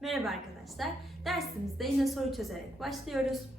Merhaba arkadaşlar. Dersimizde yine soru çözerek başlıyoruz.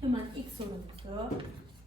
Hemen ilk sorumuzu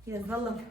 yazalım.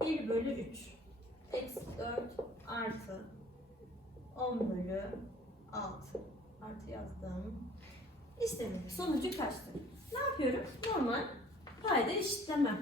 1 bölü 3 eksi 4 artı 10 bölü 6 artı yazdım. İşlemin sonucu kaçtır? Ne yapıyorum? Normal payda eşitleme.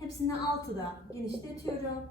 Hepsini 6'da genişletiyorum.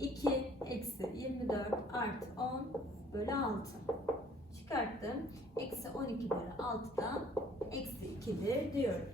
2 eksi 24 artı 10 bölü 6. Çıkarttım. Eksi 12 bölü 6'dan eksi 2'dir diyorum.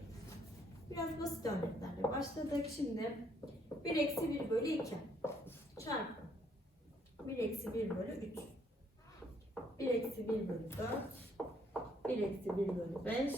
Biraz basit örneklerle başladık. Şimdi 1 eksi 1 bölü 2 çarpı 1 eksi 1 bölü 3 1 eksi 1 bölü 4 1 eksi 1 bölü 5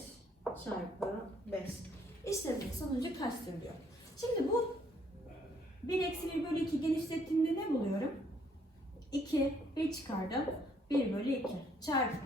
çarpı 5. İşlemin sonucu kaçtır diyor. Şimdi bu 1 eksi 1 bölü 2 genişlettiğimde ne buluyorum? 2, 1 çıkardım. 1 bölü 2 çarpı.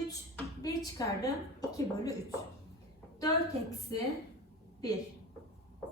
3, 1 çıkardım. 2 bölü 3. 4 eksi 1.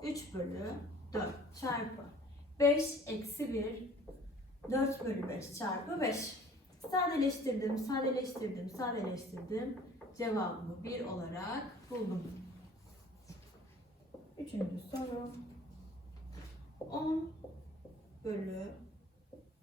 3 bölü 4 çarpı. 5 eksi 1. 4 bölü 5 çarpı 5. Sadeleştirdim, sadeleştirdim, sadeleştirdim. Cevabımı 1 olarak buldum. Üçüncü soru. 10 bölü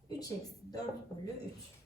3 eksi 4 bölü 3.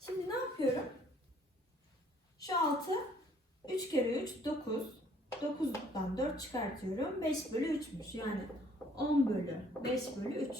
Şimdi ne yapıyorum? Şu 6 3 kere 3 9. 9'dan 4 çıkartıyorum. 5 bölü 3'müş. Yani 10 bölü 5 bölü 3.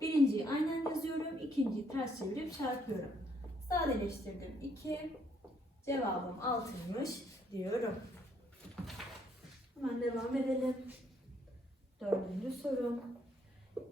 Birinciyi aynen yazıyorum. ikinciyi ters çevirip çarpıyorum. Sadeleştirdim 2. Cevabım 6'ymış diyorum. Hemen devam edelim. Dördüncü sorum.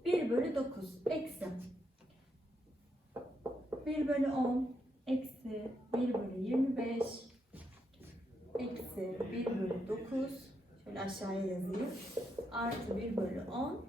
1 bölü 9 eksi 1 bölü 10 eksi 1 bölü 25 eksi 1 bölü 9 şöyle aşağıya yazayım artı 1 bölü 10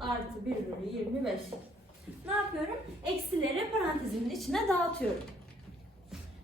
artı 1 bölü 25 ne yapıyorum? Eksileri parantezimin içine dağıtıyorum.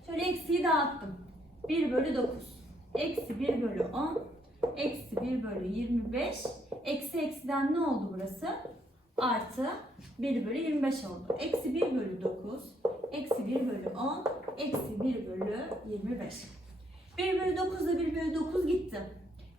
Şöyle eksiyi dağıttım. 1 bölü 9 eksi 1 bölü 10 eksi 1 bölü 25 eksi eksiden ne oldu burası? Artı 1 bölü 25 oldu. Eksi 1 bölü 9 eksi 1 bölü 10 eksi 1 bölü 25. 1 bölü 9 ile 1 bölü 9 gitti.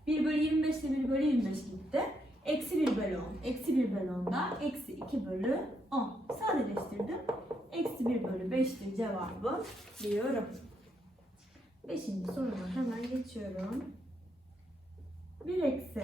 1 bölü 25 ile 1 bölü 25 gitti. Eksi 1 bölü 10. Eksi 1 bölü 10 da eksi 2 bölü 10. Sadeleştirdim. Eksi 1 bölü 5'tir cevabı diyorum. Beşinci soruma hemen geçiyorum. 1 eksi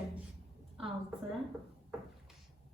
6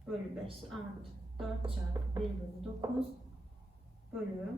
bölü 5 artı 4 çarpı 1 bölü 9 bölü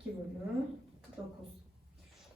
2 bölü 9.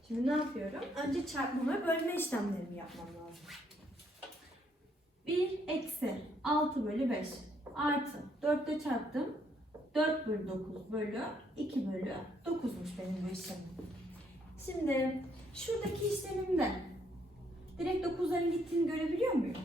Şimdi ne yapıyorum? Önce çarpma ve bölme işlemlerimi yapmam lazım. 1 eksi 6 bölü 5 artı 4 ile çarptım. 4 bölü 9 bölü 2 bölü 9'muş benim bu işlemim. Şimdi şuradaki işlemimde direkt 9'ların gittiğini görebiliyor muyum?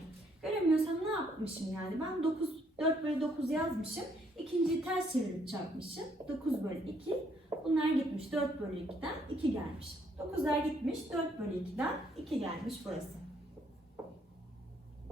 Göremiyorsam ne yapmışım yani? Ben 9, 4 bölü 9 yazmışım. İkinciyi ters çevirip çarpmışım. 9 bölü 2. Bunlar gitmiş. 4 bölü 2'den 2 gelmiş. 9'lar gitmiş. 4 bölü 2'den 2 gelmiş burası.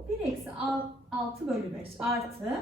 1 eksi 6 bölü 5 artı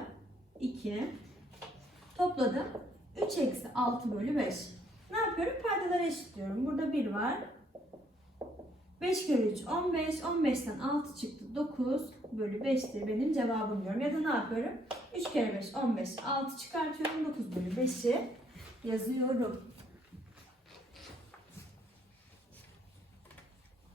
2 topladım. 3 eksi 6 bölü 5. Ne yapıyorum? Paydaları eşitliyorum. Burada 1 var. 5 kere 3 15. 15'ten 6 çıktı. 9 bölü 5'tir benim cevabım diyorum. Ya da ne yapıyorum? 3 kere 5 15. 6 çıkartıyorum. 9 bölü 5'i yazıyorum.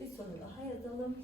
Bir soru daha yazalım.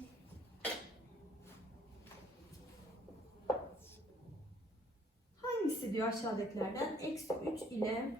Hangisi diyor aşağıdakilerden? Eksi 3 ile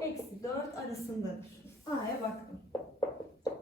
eksi 4 arasındadır. A'ya baktım.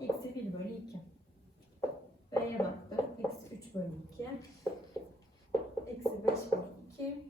Eksi 1 bölü 2. B'ye baktım. Eksi 3 bölü 2. Eksi 5 bölü 2.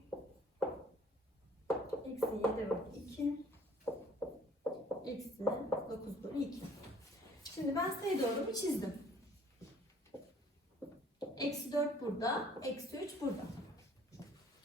Eksi 7 bölü 2. Eksi 9 bölü 2. Şimdi ben sayı doğrumu çizdim. Eksi 4 burada. Eksi 3 burada.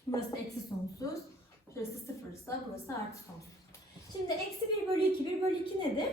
Burası eksi sonsuz. Şurası sıfırsa burası artı sonsuz. Şimdi eksi 1 bölü 2. 1 bölü 2 nedir?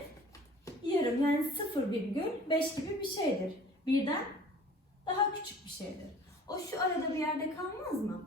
Yarım yani 0 virgül 5 gibi bir şeydir. Birden daha küçük bir şeydir. O şu arada bir yerde kalmaz mı?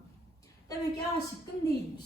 Demek ki A şıkkım değilmiş.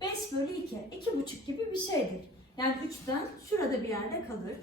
5 bölü 2, 2,5 gibi bir şeydir. Yani 3'ten şurada bir yerde kalır.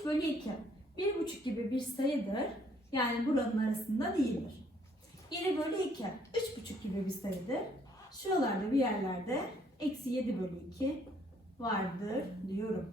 3 bölü 2, 1,5 gibi bir sayıdır. Yani buranın arasında değildir. 7 bölü 2, 3,5 gibi bir sayıdır. Şuralarda bir yerlerde eksi 7 bölü 2 vardır diyorum.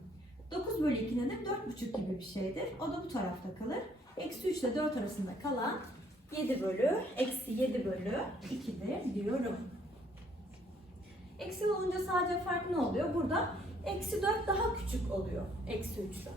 9 bölü 2 nedir? 4,5 gibi bir şeydir. O da bu tarafta kalır. Eksi 3 ile 4 arasında kalan 7 bölü, eksi 7 bölü 2'dir diyorum. Eksi olunca sadece fark ne oluyor? Burada eksi 4 daha küçük oluyor eksi 3'ten.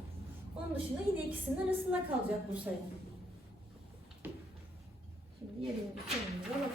Onun dışında yine ikisinin arasında kalacak bu sayı. Şimdi yerine bir sorumuza bakalım.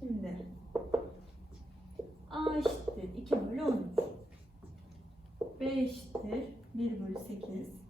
Şimdi A eşittir 2 bölü 13. B eşittir 1 bölü 8.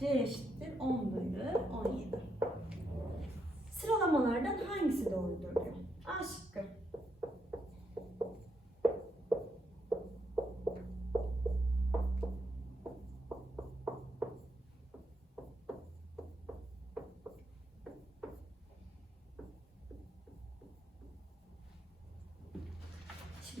C eşittir 10 bölü 17. Sıralamalardan hangisi doğrudur diyor. A şıkkı.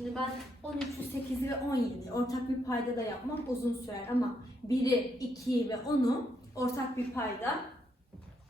Şimdi ben 13'ü, 8'i ve 17'yi ortak bir payda da yapmam uzun sürer ama 1'i, 2'yi ve 10'u ortak bir payda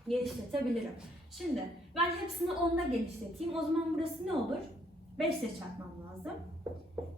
genişletebilirim. Şimdi ben hepsini 10'la genişleteyim. O zaman burası ne olur? 5 ile çarpmam lazım.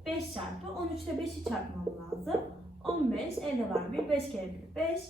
5 çarpı 13 ile 5'i çarpmam lazım. 15, elde var 1, 5 kere 1, 5,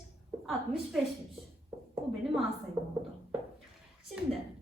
65'miş. Bu benim A sayım oldu. Şimdi,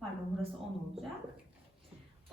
pardon burası 10 olacak.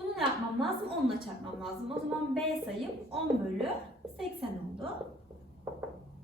Bunu ne yapmam lazım? 10 ile çarpmam lazım. O zaman B sayım 10 bölü 80 oldu.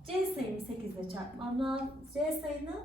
C sayımı 8 ile çarpmam lazım. C sayını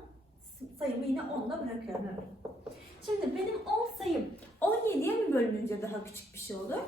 sayımı yine 10 ile bırakıyorum. Şimdi benim 10 sayım 17'ye mi bölününce daha küçük bir şey olur?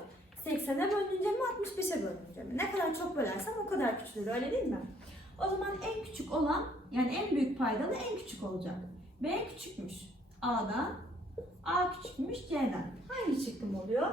80'e bölününce mi 65'e bölününce mi? Ne kadar çok bölersem o kadar küçülür öyle değil mi? O zaman en küçük olan yani en büyük paydalı en küçük olacak. B küçükmüş A'dan. A küçükmüş C'den. Hangi şıkkım oluyor?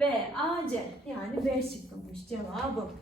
B, A, C. Yani B şıkkımmış cevabım.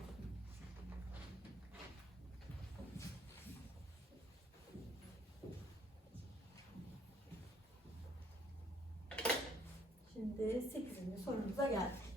Şimdi 8. sorumuza geldik.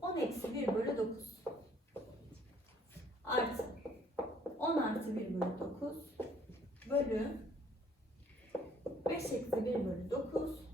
10 eksi 1 bölü 9 artı 10 artı 1 bölü 9 bölü 5 eksi 1 bölü 9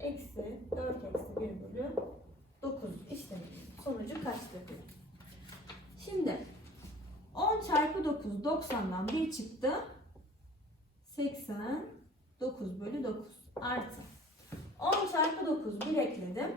eksi 4 eksi 1 bölü 9 işleminin sonucu kaçtır? Şimdi 10 çarpı 9 90'dan 1 çıktı. 89 bölü 9 artı 10 çarpı 9 1 ekledim.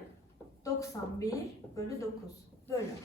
91 bölü 9 bölü.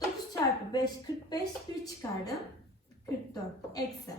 9 çarpı 5 45 1 çıkardım. 44 eksi.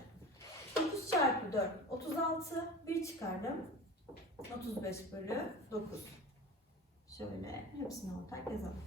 9 çarpı 4 36 1 çıkardım. 35 bölü 9 şöyle hepsini ortak yazalım.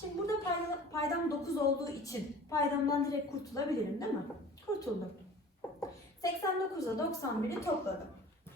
Şimdi burada payda, paydam 9 olduğu için paydamdan direkt kurtulabilirim değil mi? Kurtuldum. 89'a 91'i topladım.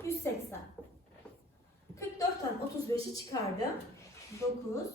180 44'ten 35'i çıkardım. 9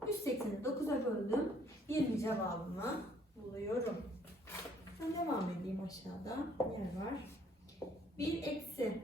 180'i 9'a böldüm. 20 cevabımı buluyorum. Ben devam edeyim aşağıda. Yer var. 1 eksi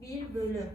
1 bölü.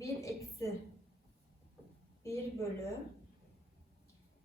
1 eksi 1 bölü.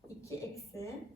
2 eksi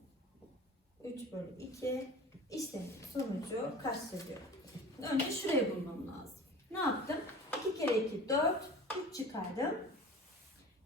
3 bölü 2 işlemin sonucu kaçtır diyor. Önce şurayı bulmam lazım. Ne yaptım? 2 kere 2 4 3 çıkardım.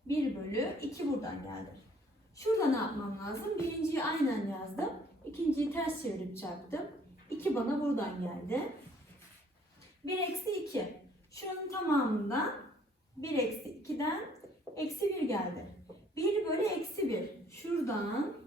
1 bölü 2 buradan geldi. Şurada ne yapmam lazım? Birinciyi aynen yazdım. İkinciyi ters çevirip çarptım. 2 bana buradan geldi. 1 eksi 2. Şuranın tamamından 1 eksi 2'den eksi 1 geldi. 1 bölü eksi 1. Şuradan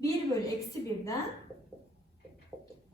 1 bölü eksi 1'den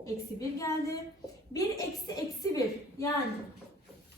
eksi 1 geldi. 1 eksi eksi 1 yani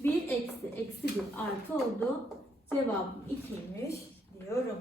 1 eksi eksi 1 artı oldu. Cevabım 2'ymiş diyorum.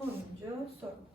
10. soru.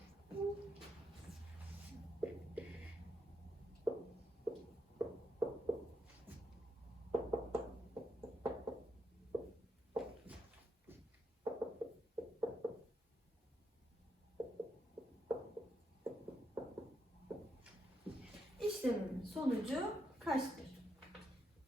İşlemimin sonucu kaçtır?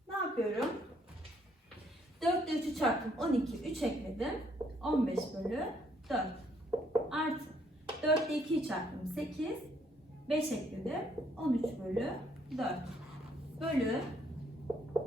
Ne yapıyorum? 4 ile 3'ü çarptım. 12. 3 ekledim. 15 bölü 4. Artı 4 ile 2'yi çarptım. 8. 5 ekledim. 13 bölü 4. Bölü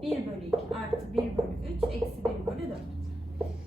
1 bölü 2 artı 1 bölü 3 eksi 1 bölü 4.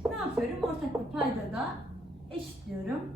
Ne yapıyorum? Ortak bir payda da eşitliyorum.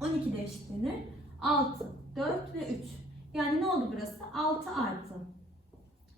12 de eşitlenir. 6, 4 ve 3. Yani ne oldu burası? 6 artı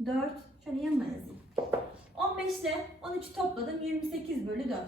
4. Şöyle yanına yazayım. 15 ile 13'ü topladım. 28 bölü 4.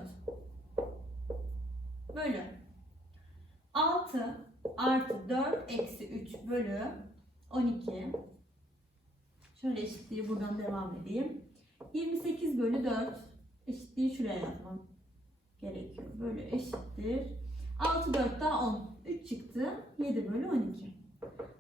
Bölü. 6 artı 4 eksi 3 bölü 12. Şöyle eşitliği buradan devam edeyim. 28 bölü 4 eşitliği şuraya yazmam gerekiyor. Bölü eşittir. 6 4 daha 10. 3 çıktı. 7 bölü 12.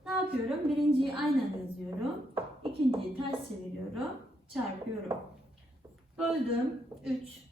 Ne yapıyorum? Birinciyi aynen yazıyorum. İkinciyi ters çeviriyorum. Çarpıyorum. Böldüm 3.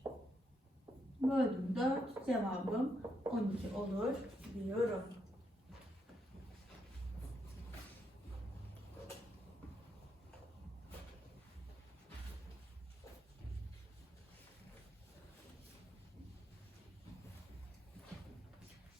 Böldüm 4. Cevabım 12 olur diyorum.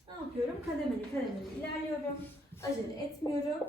Ne yapıyorum? Kademeli kademeli ilerliyorum. Acele etmiyorum.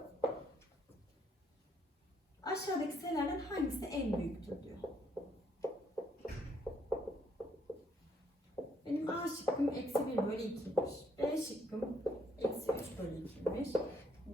Aşağıdaki sayılardan hangisi en büyüktür diyor. Benim A şıkkım eksi 1 bölü 2'ymiş. B şıkkım eksi 3 bölü 2'ymiş.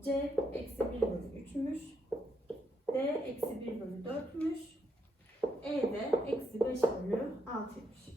C eksi 1 bölü 3'müş. D eksi 1 bölü 4'müş. E de eksi 5 bölü 6'ymış.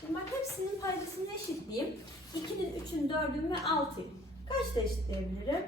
Şimdi ben hepsinin paydasını eşitleyeyim. 2'nin 3'ün 4'ün ve 6'yı. Kaçta eşitleyebilirim?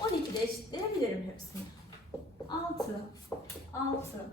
12'de eşitleyebilirim hepsini. 6, 6,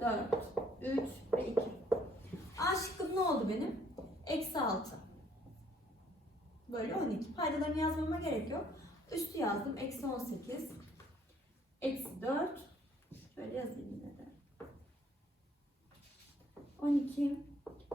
4, 3 ve 2. A şıkkım ne oldu benim? Eksi 6. Böyle 12. Paydalarını yazmama gerek yok. Üstü yazdım. Eksi 18. Eksi 4. Şöyle yazayım yine de. 12.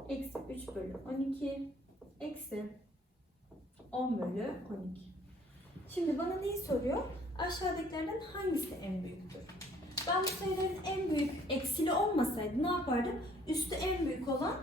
Eksi 3 bölü 12. Eksi 10 bölü 12. Şimdi bana neyi soruyor? Aşağıdakilerden hangisi en büyüktür? Ben bu sayıların en büyük eksili olmasaydı ne yapardım? Üstü en büyük olan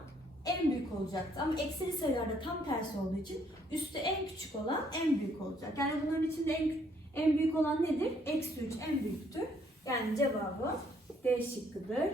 en büyük olacaktı. Ama eksili sayılarda tam tersi olduğu için üstü en küçük olan en büyük olacak. Yani bunların içinde en, en büyük olan nedir? Eksi 3 en büyüktür. Yani cevabı D şıkkıdır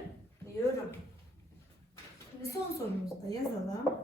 diyorum. Şimdi son sorumuzu da yazalım.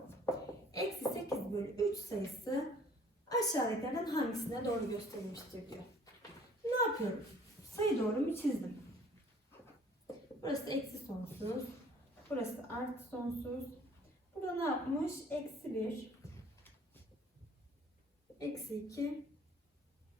Eksi 8 bölü 3 sayısı aşağıdakilerden hangisine doğru gösterilmiştir diyor. Ne yapıyorum? Sayı doğrumu çizdim. Burası eksi sonsuz. Burası artı sonsuz. Burada ne yapmış? Eksi 1. Eksi 2.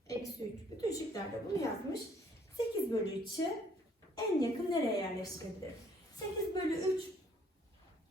Eksi 3. Bütün şıklarda bunu yazmış. 8 bölü 3'ü en yakın nereye yerleştirebilirim? 8 bölü 3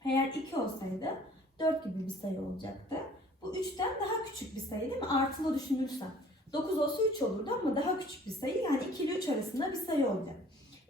eğer 2 olsaydı 4 gibi bir sayı olacaktı. Bu 3'ten daha küçük bir sayı değil mi? Artılı düşünürsem. 9 olsa 3 olurdu ama daha küçük bir sayı. Yani 2 ile 3 arasında bir sayı olacak.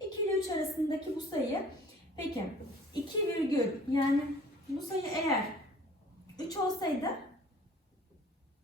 2 ile 3 arasındaki bu sayı peki 2 virgül yani bu sayı eğer 3 olsaydı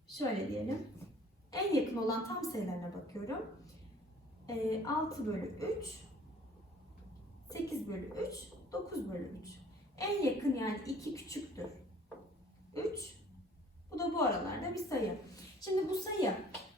şöyle diyelim en yakın olan tam sayılarına bakıyorum. Ee, 6 bölü 3 8 bölü 3 9 bölü 3 en yakın yani 2 küçüktür 3 bu da bu aralarda bir sayı. Şimdi bu sayı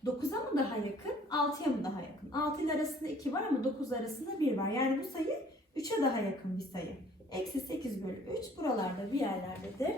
9'a mı daha yakın, 6'ya mı daha yakın? 6 ile arasında 2 var ama 9 arasında 1 var. Yani bu sayı 3'e daha yakın bir sayı. Eksi 8 bölü 3 buralarda bir yerlerdedir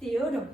diyorum.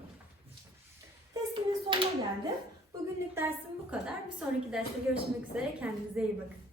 Testimin sonuna geldi. Bugünlük dersim bu kadar. Bir sonraki derste görüşmek üzere. Kendinize iyi bakın.